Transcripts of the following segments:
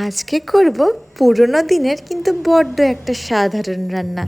আজকে করব পুরনো দিনের কিন্তু বড্ড একটা সাধারণ রান্না।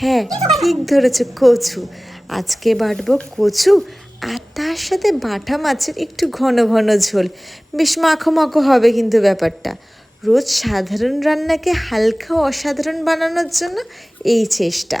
হ্যাঁ ঠিক ধরেছ, কচু। আজকে বাটব কচু আর তার সাথে বাটা মাছের একটু ঘন ঘন ঝোল। বেশ মাখো মাখো হবে কিন্তু ব্যাপারটা। রোজ সাধারণ রান্নাকে হালকা অসাধারণ বানানোর জন্য এই চেষ্টা।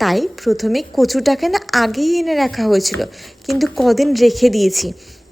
তাই প্রথমে কচুটাকে না আগেই এনে রাখা হয়েছিল, কিন্তু কদিন রেখে দিয়েছি।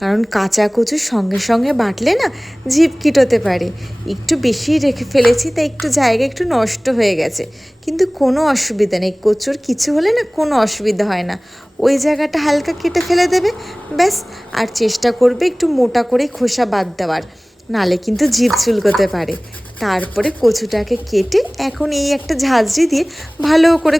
কারণ কাঁচা কচু সঙ্গে সঙ্গে বাটলে না জিভ কিটোতে পারে। একটু বেশি রেখে ফেলেছি, তাই একটু জায়গা একটু নষ্ট হয়ে গেছে। কিন্তু কোনো অসুবিধা নেই, কচুর কিছু হলে না কোনো অসুবিধা হয় না। ওই জায়গাটা হালকা কেটে ফেলে দেবে, ব্যাস। আর চেষ্টা করবে একটু মোটা করে খোসা বাদ দেওয়ার, নালে কিন্তু জিভ চুলকোতে পারে। তারপরে কচুটাকে কেটে এখন এই একটা ঝাঁঝরি দিয়ে ভালো করে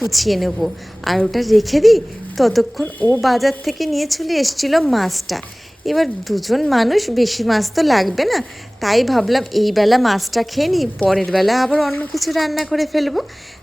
কুচিয়ে নেব। আর ওটা রেখে দিই, ততক্ষণ ও বাজার থেকে নিয়ে চলে এসেছিল মাছটা। এবার দুজন মানুষ বেশি মাছ তো লাগবে না। তাই ভাবলাম এই বেলা মাছটা খেয়ে নিই, পরের বেলা আবার অন্য কিছু রান্না করে ফেলব।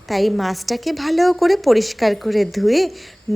তাই মাছটাকে ভালো করে পরিষ্কার করে ধুয়ে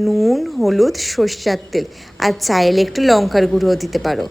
নুন, হলুদ, সর্ষার তেল আর চাইলে একটু লঙ্কার গুঁড়োও দিতে পারো।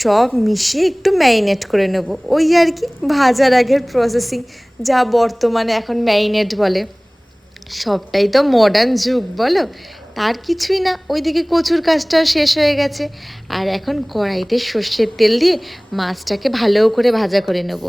সব মিশিয়ে একটু ম্যারিনেট করে নেব। ওই আর কি, ভাজার আগের প্রসেসিং যা বর্তমানে এখন ম্যারিনেট বলে। সবটাই তো মডার্ন যুগ বলো। তার কিছুই না, ওইদিকে কচুর কাজটাও শেষ হয়ে গেছে। আর এখন কড়াইতে সর্ষের তেল দিয়ে মাছটাকে ভালো করে ভাজা করে নেব।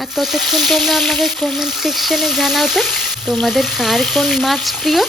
আর ততক্ষণ তোমরা আমাকে কমেন্ট সেকশনে জানাও তো, তোমাদের কার কোন মাছ প্রিয়?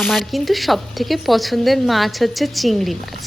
আমার কিন্তু সব থেকে পছন্দের মাছ হচ্ছে চিংড়ি মাছ।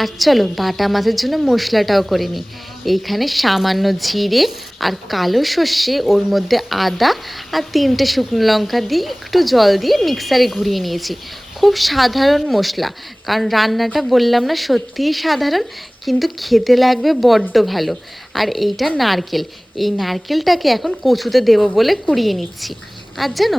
আর চলো, বাটা মাছের জন্য মশলাটাও করে নিই। এইখানে সামান্য জিরে আর কালো সর্ষে, ওর মধ্যে আদা আর তিনটে শুকনো লঙ্কা দিয়ে একটু জল দিয়ে মিক্সারে ঘুরিয়ে নিয়েছি। খুব সাধারণ মশলা। কারণ রান্নাটা বললাম না, সত্যিই সাধারণ, কিন্তু খেতে লাগবে বড্ড ভালো। আর এইটা নারকেল। এই নারকেলটাকে এখন কচুতে দেব বলে কুড়িয়ে নিচ্ছি। আর যেন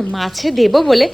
মাছে দেব বলে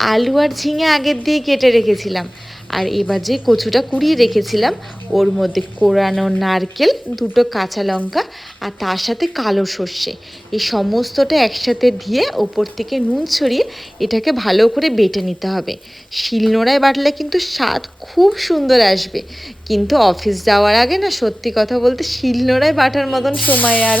আলু আর ঝিঙে আগের দিয়ে কেটে রেখেছিলাম। আর এবার যে কচুটা কুড়িয়ে রেখেছিলাম, ওর মধ্যে কোরানো নারকেল, দুটো কাঁচা লঙ্কা আর তার সাথে কালো সর্ষে। এই সমস্তটা একসাথে দিয়ে ওপর থেকে নুন ছড়িয়ে এটাকে ভালো করে বেটে নিতে হবে। শিলনোড়ায় বাটলে কিন্তু স্বাদ খুব সুন্দর আসবে। কিন্তু অফিস যাওয়ার আগে না সত্যি কথা বলতে শিলনোড়ায় বাটার মতন সময় আর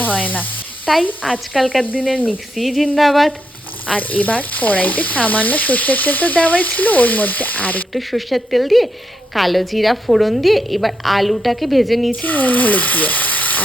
হয় না। তাই আজকালকার দিনের মিক্সি জিন্দাবাদ। আর এবার কড়াইতে সামান্য সর্ষের তেল তো দেওয়াই ছিল, ওর মধ্যে আর একটু সর্ষের তেল দিয়ে কালো জিরা ফোড়ন দিয়ে এবার আলুটাকে ভেজে নিয়েছি নুন হলুদ দিয়ে।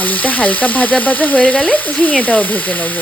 আলুটা হালকা ভাজা ভাজা হয়ে গেলে ঝিঙেটাও ভেজে নেব।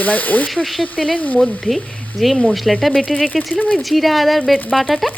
এবার ওই সর্ষের তেলের মধ্যেই যে মশলাটা বেটে রেখেছিলাম, ওই জিরা, আদার বাটাটা,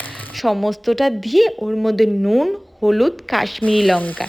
সমস্তটা দিয়ে ওর মধ্যে নুন, হলুদ, কাশ্মীরি লঙ্কা,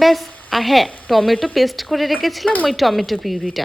ব্যাস। আর হ্যাঁ টমেটো পেস্ট করে রেখেছিলাম ওই টমেটো পিউরিটা।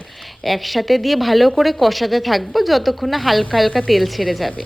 একসাথে দিয়ে ভালো করে কষাতে থাকব যতক্ষণ না হালকা হালকা তেল ছেড়ে যাবে।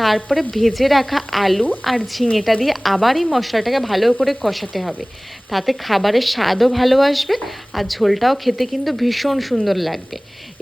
তারপরে ভেজে রাখা আলু আর ঝিঙেটা দিয়ে আবার এই মশলাটাকে ভালো করে কষাতে হবে। তাতে খাবারের স্বাদও ভালো আসবে আর ঝোলটাও খেতে কিন্তু ভীষণ সুন্দর লাগবে।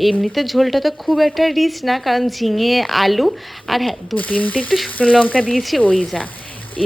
এমনিতে ঝোলটা তো খুব একটা রিচ না, কারণ ঝিঙে, আলু আর হ্যাঁ দু তিনটে একটু শুকনো লঙ্কা দিয়েছি, ওই যা।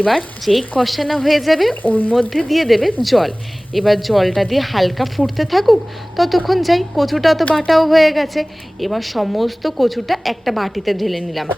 এবার যেই কষানো হয়ে যাবে, ওর মধ্যে দিয়ে দেবে জল। এবার জলটা দিয়ে হালকা ফুটতে থাকুক ততক্ষণ যাই কচুটা তো বাটাও হয়ে গেছে। এবার সমস্ত কচুটা একটা বাটিতে ঢেলে নিলাম।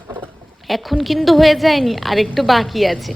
এখন কিন্তু হয়ে যায়নি আর একটু বাকি আছে।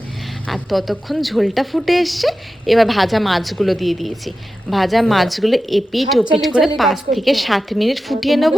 আর ততক্ষণ ঝোলটা ফুটে এসছে এবার ভাজা মাছগুলো দিয়ে দিয়েছি। ভাজা মাছগুলো এপিট ওপিট করে পাঁচ থেকে সাত মিনিট ফুটিয়ে নেব।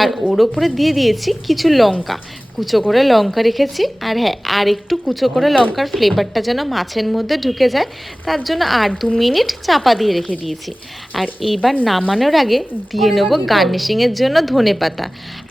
আর ওর ওপরে দিয়ে দিয়েছি কিছু লঙ্কা। কুচো করে লঙ্কা রেখেছি। আর হ্যাঁ আর একটু কুচো করে লঙ্কার ফ্লেভারটা যেন মাছের মধ্যে ঢুকে যায়, তার জন্য আর দু মিনিট চাপা দিয়ে রেখে দিয়েছি। আর এইবার নামানোর আগে দিয়ে নেব গার্নিশিংয়ের জন্য ধনে পাতা।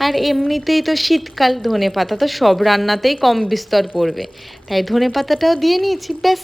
আর এমনিতেই তো শীতকাল, ধনে পাতা তো সব রান্নাতেই কম বিস্তর পড়বে। তাই ধনে পাতাটাও দিয়ে নিয়েছি, ব্যাস।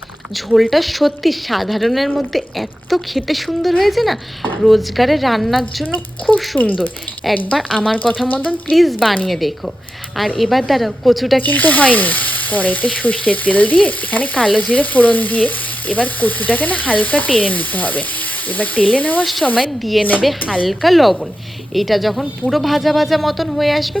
ঝোলটা সত্যি সাধারণের মধ্যে এত খেতে সুন্দর হয়েছে না? রোজগারে রান্নার জন্য খুব সুন্দর। একবার আমার কথা মতন প্লিজ বানিয়ে দেখো। আর এবার দাঁড়াও, কচুটা কিন্তু হয়নি। কড়াইতে সর্ষের তেল দিয়ে, এখানে কালো জিরে ফোড়ন দিয়ে, এবার কচুটাকে না হালকা টেনে নিতে হবে। এবার টেলে নেওয়ার সময় দিয়ে নেবে হালকা লবণ। এটা যখন পুরো ভাজা ভাজা মতন হয়ে আসবে,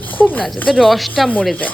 খুব না যাতে রসটা মরে যায়।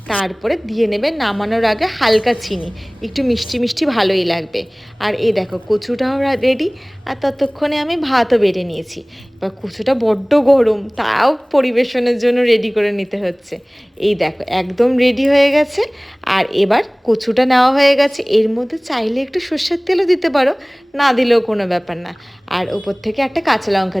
তারপরে দিয়ে নেবে নামানোর আগে হালকা চিনি। একটু মিষ্টি মিষ্টি ভালোই লাগবে। আর এই দেখো, কচুটাও রেডি আর ততক্ষণে আমি ভাতও বেড়ে নিয়েছি। এবার কচুটা বড্ড গরম, তাও পরিবেশনের জন্য রেডি করে নিতে হচ্ছে। এই দেখো, একদম রেডি হয়ে গেছে। আর এবার কচুটা নেওয়া হয়ে গেছে। এর মধ্যে চাইলে একটু সর্ষের তেলও দিতে পারো, না দিলেও কোনো ব্যাপার না। আর ওপর থেকে একটা কাঁচা লঙ্কা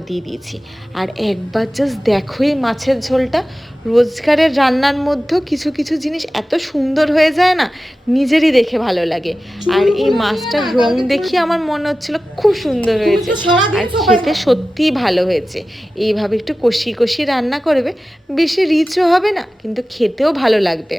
দিয়ে দিয়েছি। আর একবার জাস্ট দেখো এই মাছের ঝোলটা রোজগারের রান্নার মধ্যেও কিছু কিছু জিনিস এত সুন্দর হয়ে যায় না নিজেরই দেখে ভালো লাগে। আর এই মাছটার রং দেখি আমার মনে হচ্ছিল খুব সুন্দর হয়েছে। আর খেতে সত্যিই ভালো হয়েছে। এইভাবে একটু কষি কষি রান্না করবে বেশি রিচও হবে না কিন্তু খেতেও ভালো লাগবে।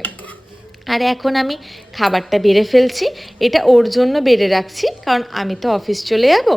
আর এখন আমি খাবারটা বেড়ে ফেলছি। এটা ওর জন্য বেড়ে রাখছি, কারণ আমি তো অফিস চলে যাব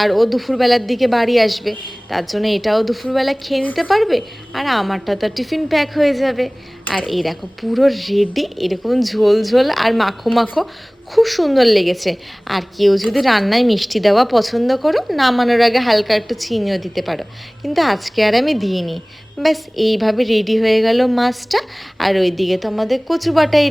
আর ও দুপুরবেলার দিকে বাড়ি আসবে। তার জন্য এটাও দুপুরবেলা খেয়ে নিতে পারবে আর আমারটা তো টিফিন প্যাক হয়ে যাবে। আর এই দেখো পুরো রেডি এরকম ঝোল ঝোল আর মাখো মাখো খুব সুন্দর লেগেছে। আর কেউ যদি রান্নায় মিষ্টি দেওয়া পছন্দ করো নামানোর আগে হালকা একটু চিনিও দিতে পারো। কিন্তু আজকে আর আমি দিইনি। ব্যাস, এইভাবে রেডি হয়ে গেল মাছটা। আর ওইদিকে তো আমাদের কচু বাটাই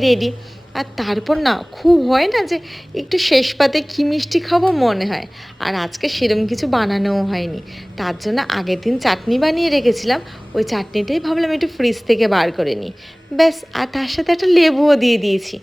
রেডি আর তারপর না, খুব হয় না যে একটু শেষ পাতে কী মিষ্টি খাব মনে হয়। আর আজকে সেরম কিছু বানানোও হয়নি। তার জন্য আগের দিন চাটনি বানিয়ে রেখেছিলাম। ওই চাটনিটাই ভাবলাম একটু ফ্রিজ থেকে বার করে নিই। ব্যাস, আর তার সাথে একটা লেবুও দিয়ে দিয়েছি।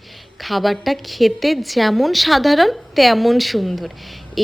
খাবারটা খেতে যেমন সাধারণ, তেমন সুন্দর।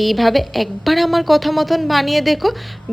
এইভাবে একবার আমার কথা মতন বানিয়ে দেখো,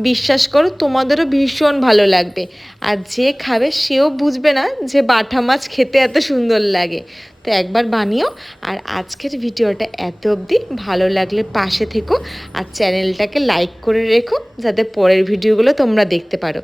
বিশ্বাস করো তোমাদেরও ভীষণ ভালো লাগবে। আর যে খাবে সেও বুঝবে না যে বাটা মাছ খেতে এত সুন্দর লাগে। তো একবার বানিও। আর আজকের ভিডিওটা এত অবধি। ভালো লাগলে পাশে থেকো। আর চ্যানেলটাকে লাইক করে রেখো, যাতে পরের ভিডিওগুলো তোমরা দেখতে পারো।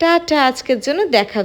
টাটা, আজকের জন্য দেখা